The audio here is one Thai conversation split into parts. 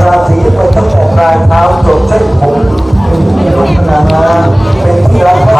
ราศีไปตั้งแต่ปลายเท้าจนเส้นผมเป็นลักษณะนะเป็นที่รักใคร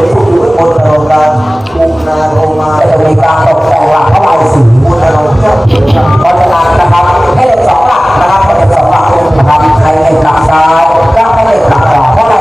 ที่ถูกถูกบนโรงการภูนาโรมาจะมีการตกแต่งหลักพระลายสีภูนาโรเที่ยวเพราะฉะนั้นนะครับให้เด็กสองหลักนะครับให้เด็กสองหลักนะครับใครเด็กหลักซ้ายก็ให้เด็กหลักขวาเพราะอะไร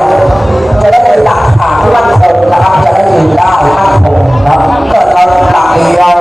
จะได้เป็นหลักฐานที่มั่นคงนะครับจะได้ยืนได้มั่นคงครับเกิดเราหลักเดียว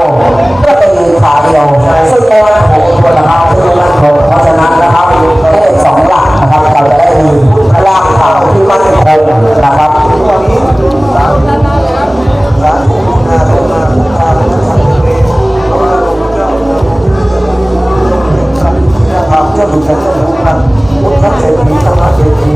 ะธรรมเจ้าบุกท่านทุกท่านเศรษฐีธรรมเศรษฐี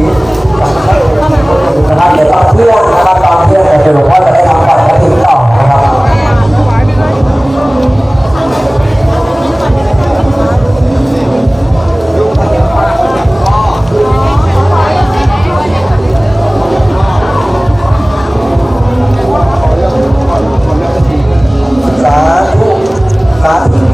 สังฆเศรษฐีนะครับเดี๋ยวตอนเพื่อนนะครับตอนเพื่อนเดี๋ยวหลวงพ่อจะได้ทำ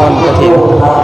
คนกระถิ่นครับ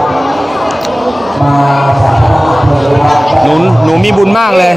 มาจากพระอำเภอบหนูหนูมีบุญมากเลย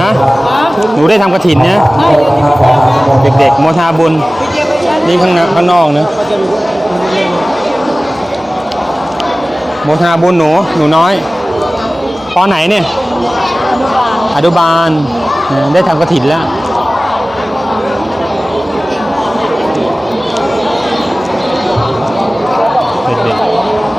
นะหนูได้ทำกระถินเนี่ยเด็กๆโมทาบุญนี่ข้างนข้างนอกนะโมทาบุญหนูหนูน้อยปอไหนเนี่ยอนุบาลได้ทำกระถินแล้ว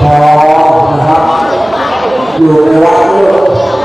ชุมพรนะครับอยู่ในวัดนี่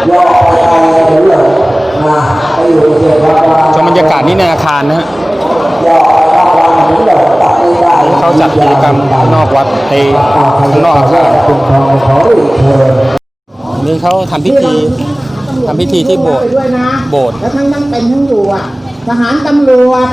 ย่อไปไกลถึงเลยนะไปอยู่ในเขตวัดวาๆชมบรรยากาศนี่ในอาคารนะฮะย่อไปรอบวัดถึงเลยตัดไม่ได้เขาจัดกิจกรรมข้างนอกวัดไอ้ข้างนอกอาคารชุมพรขอเรียนเชิญนี่เขาทำพิธีทำพิธีที่โบสถ์ด้วยนะโบสถ์แล้วทั้งนั่งเป็นทั้งอยู่อะทหารตำรวจ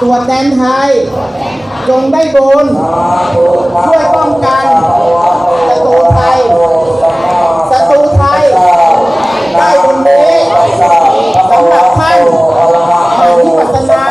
ตรวจแดนไทย จงได้บุญช่วยป้องกันศัตรูไทยศัตรูไทยได้บุญนี้สำหรับท่านมานิปัสนา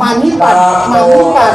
มานิปัสมานิปัส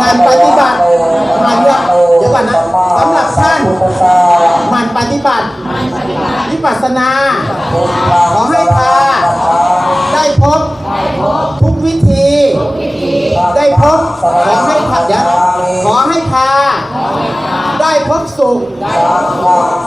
งานปฏิบัติมาเนี่ยเดี๋ยวก่อนนะสำหรับท่านหมันปฏิบัติวิปัสสนา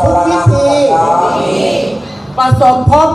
ทุกวิธีประสบพบ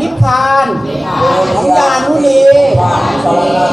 นิพพานของยานุนี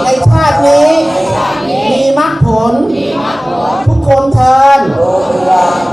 ในชาตินี้ มีมรรคผล ทุกคนเทิน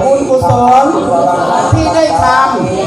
บุญกุศลที่ได้ท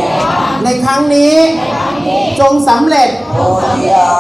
ำในครั้งนี้ จงสำเร็จ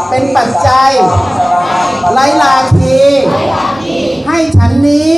เป็นปัจจัยไร้ลาทีให้ฉันนี้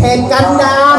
เหตุกันดาน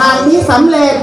หากนี้สำเร็จ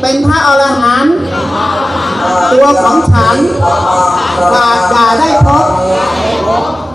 เป็นพระอรหันต์ตัวของฉันขาดอย่าได้พบ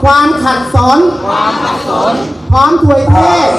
ความขัดสน พร้อมถวยเทศ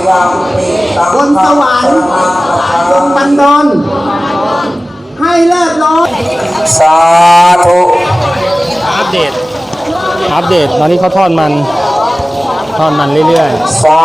บนสวรรค์จงบันดลให้เลิศล้ศสาธุ อัปเดต อัปเดต ตอนนี้เขาทอดมัน ทอดมันเรื่อยสา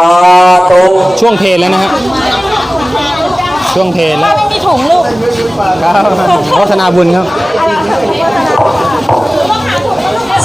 ธุๆ ช่วงเพลแล้วนะฮะ ช่วงเพลแล้วไม่มีถุงลูกครับวัฒนาบุญครับ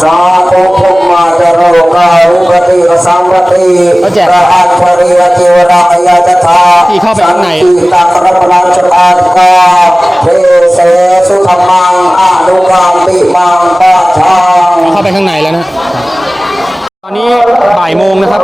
สาธุพุทมาจโรกาลุกติกสังวติเขาแจกพระอัญชริยจิวราอยาจทาที่เข้าไปข้างในสัติตังรปรังชตาติกาเทเสสุธรรมังอนุกังปิมังปะชัง เข้าไปข้างในแล้วนะ ตอนนี้บ่ายโมงนะครับ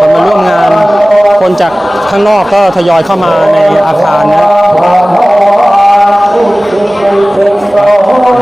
คนมาร่วมงาน คนจากข้างนอกก็ทยอยเข้ามาในอาคารนะ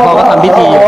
พอก็ทำพิธีอยู่